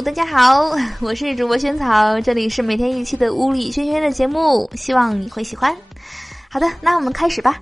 大家好，我是主播萱草，这里是每天一期的物理轩轩的节目，希望你会喜欢。好的，那我们开始吧。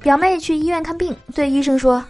表妹去医院看病，对医生说：“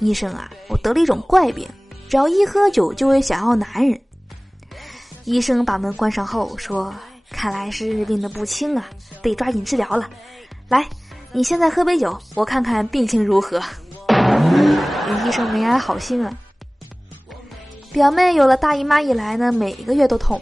医生啊，我得了一种怪病，只要一喝酒就会想要男人。”医生把门关上后说：“看来是病得不轻啊，得抓紧治疗了。来，你现在喝杯酒，我看看病情如何。”医生没安好心啊。表妹有了大姨妈以来呢，每一个月都痛，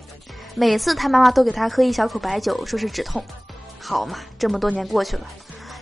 每次她妈妈都给她喝一小口白酒，说是止痛。好嘛，这么多年过去了，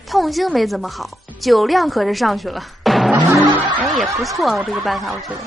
痛经没怎么好，酒量可是上去了。哎，也不错啊，这个办法我觉得。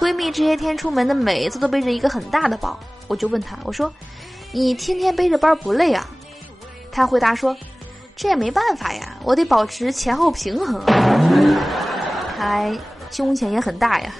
闺蜜这些天出门的每一次都背着一个很大的包，我就问她，我说：“你天天背着包不累啊？”她回答说：“这也没办法呀，我得保持前后平衡。”看来胸前也很大呀。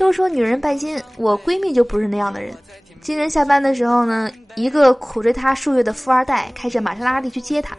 都说女人拜金，我闺蜜就不是那样的人。今天下班的时候呢，一个苦追她数月的富二代开着玛莎拉蒂去接她，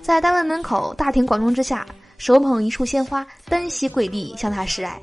在单位门口大庭广众之下，手捧一束鲜花，单膝跪地向她示爱。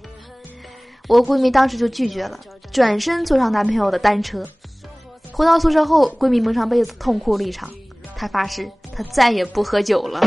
我闺蜜当时就拒绝了，转身坐上男朋友的单车。回到宿舍后，闺蜜蒙上被子痛哭了一场，她发誓她再也不喝酒了。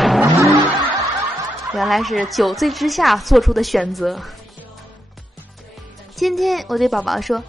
原来是酒醉之下做出的选择。今天我对宝宝说：“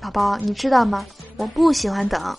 宝宝，你知道吗？我不喜欢等。”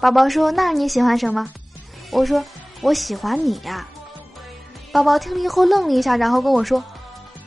宝宝说：“那你喜欢什么？”我说：“我喜欢你呀。”宝宝听了以后愣了一下，然后跟我说：“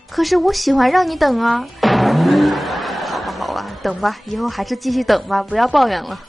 可是我喜欢让你等啊。”好吧，好吧，等吧，以后还是继续等吧，不要抱怨了。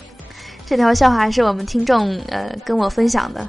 这条笑话是我们听众呃跟我分享的，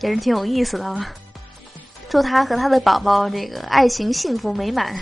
也是挺有意思的啊。祝他和他的宝宝这个爱情幸福美满。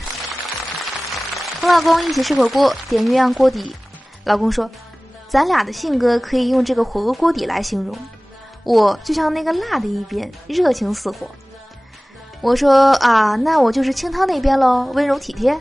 和老公一起吃火锅，点鸳鸯锅底。老公说：“咱俩的性格可以用这个火锅锅底来形容。我就像那个辣的一边，热情似火。”我说：“啊，那我就是清汤那边喽，温柔体贴。”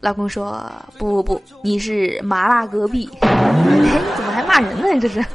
老公说：“不不不，你是麻辣隔壁。”哎，你怎么还骂人呢？这是。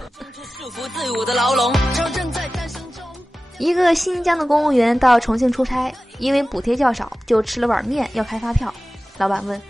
一个新疆的公务员到重庆出差，因为补贴较少，就吃了碗面，要开发票。老板问。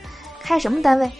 开什么单位？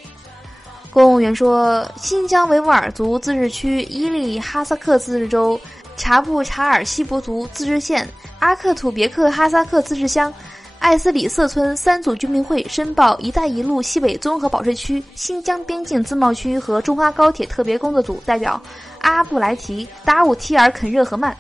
公务员说：新疆维吾尔族自治区伊犁哈萨克自治州察布查尔锡伯族自治县阿克土别克哈萨克自治乡艾斯里瑟村三组居民会申报“一带一路”西北综合保税区新疆边境自贸区和中哈高铁特别工作组代表阿布莱提达武提尔肯热合曼。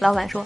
老板说：“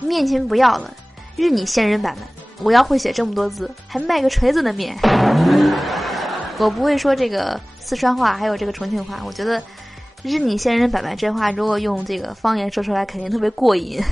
面钱不要了，日你仙人板板。”我要会写这么多字，还卖个锤子的面。我不会说这个四川话，还有这个重庆话。我觉得“日你仙人板板”这话，如果用这个方言说出来，肯定特别过瘾。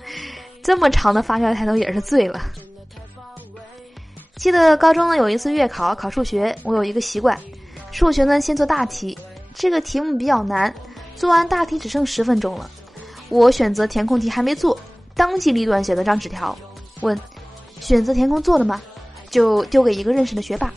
这么长的发笑抬头也是醉了。记得高中呢有一次月考考数学，我有一个习惯，数学呢先做大题。这个题目比较难，做完大题只剩十分钟了。我选择填空题还没做，当机立断写了张纸条，问。选择填空做了吗？就丢给一个认识的学霸。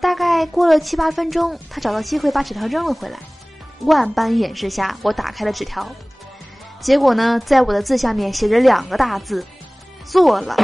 大概过了七八分钟，他找到机会把纸条扔了回来。万般掩饰下，我打开了纸条，结果呢，在我的字下面写着两个大字：做了。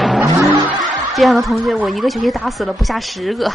这样的同学，我一个学期打死了不下十个。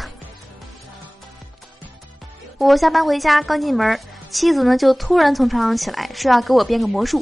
我下班回家刚进门，妻子呢就突然从床上起来，说要给我变个魔术，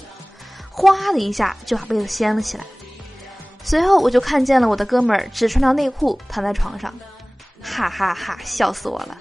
哗的一下就把被子掀了起来。随后我就看见了我的哥们儿只穿条内裤躺在床上，哈哈哈，笑死我了！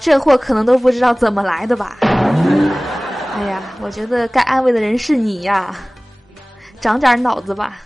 这货可能都不知道怎么来的吧？哎呀，我觉得该安慰的人是你呀，长点脑子吧。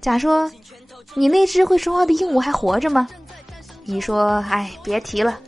甲说：“你那只会说话的鹦鹉还活着吗？”乙说：“哎，别提了，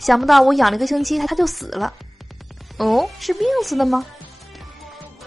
想不到我养了一个星期，它它就死了。哦，是病死的吗？”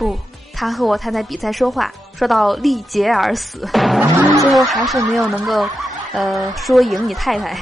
不，他和我太太比赛说话，说到力竭而死，最后还是没有能够，呃，说赢你太太。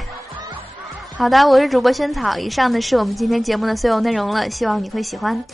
好的，我是主播萱草，以上的是我们今天节目的所有内容了，希望你会喜欢。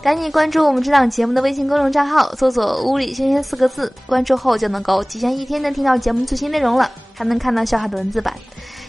赶紧关注我们这档节目的微信公众账号，搜索“屋里萱萱”四个字，关注后就能够提前一天的听到节目最新内容了，还能看到笑话的文字版。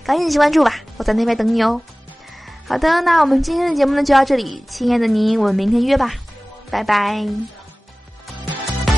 赶紧去关注吧，我在那边等你哦。好的，那我们今天的节目呢就到这里，亲爱的你，我们明天约吧。拜拜。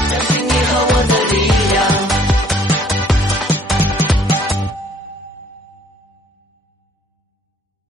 相信你和我的力量。